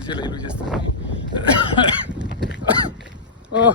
pierdziele ilu jest. O,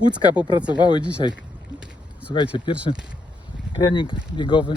Łódzka popracowały dzisiaj. Słuchajcie, pierwszy trening biegowy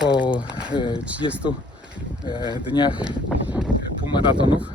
po e, 30 e, dniach półmaratonów.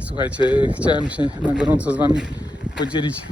Słuchajcie, chciałem się na gorąco z Wami podzielić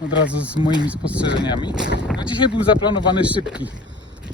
od razu z moimi spostrzeżeniami. No dzisiaj był zaplanowany szybki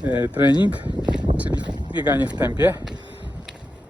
e, trening, czyli bieganie w tempie.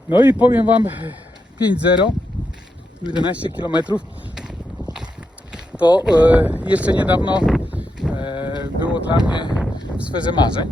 No i powiem Wam 5-0, 11 km. To e, jeszcze niedawno e, było dla mnie w sferze marzeń.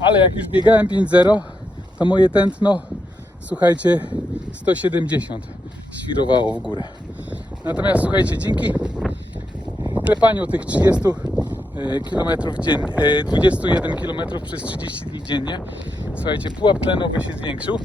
Ale jak już biegałem 5-0, to moje tętno, słuchajcie, 170 świrowało w górę. Natomiast słuchajcie, dzięki klepaniu tych 30 km dziennie, 21 km przez 30 dni dziennie, słuchajcie, pułap tlenowy się zwiększył.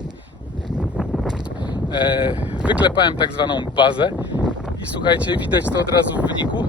E, Wyklepałem tak zwaną bazę i słuchajcie, widać to od razu w wyniku,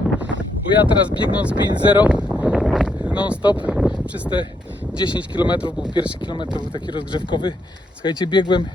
bo ja teraz biegnąc 5-0 non-stop przez te 10 km, bo pierwszy kilometr był taki rozgrzewkowy, słuchajcie, biegłem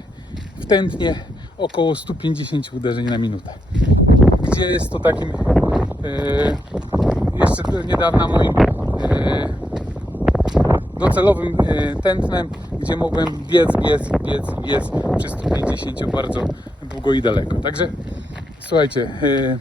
w tętnie około 150 uderzeń na minutę. Gdzie jest to takim e, jeszcze niedawna moim e, docelowym e, tętnem, gdzie mogłem biec, biec, biec, biec przy 150 bardzo długo i daleko. Także słuchajcie, e,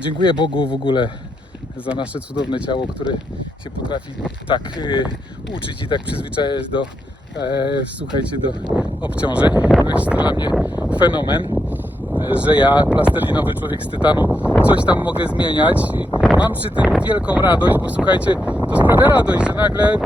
dziękuję Bogu w ogóle za nasze cudowne ciało, które się potrafi tak e, uczyć i tak przyzwyczajać do, słuchajcie, do obciążeń. No jest to dla mnie fenomen, że ja, plastelinowy człowiek z tytanu, coś tam mogę zmieniać mam przy tym wielką radość, bo słuchajcie, to sprawia radość, że nagle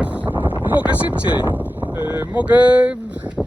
mogę szybciej, e, mogę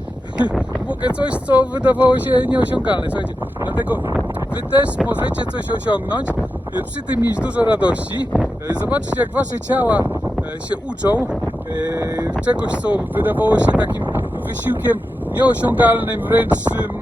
mogę coś, co wydawało się nieosiągalne. Słuchajcie, dlatego Wy też możecie coś osiągnąć, e, przy tym mieć dużo radości, e, zobaczyć jak Wasze ciała się uczą czegoś, co wydawało się takim wysiłkiem nieosiągalnym, wręcz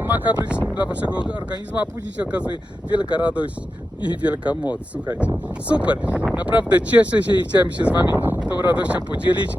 makabrycznym dla Waszego organizmu, a później się okazuje wielka radość i wielka moc. Słuchajcie, super, naprawdę cieszę się i chciałem się z Wami tą radością podzielić.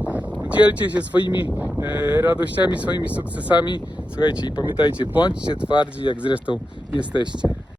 Dzielcie się swoimi e, radościami, swoimi sukcesami. Słuchajcie i pamiętajcie, bądźcie twardzi, jak zresztą jesteście.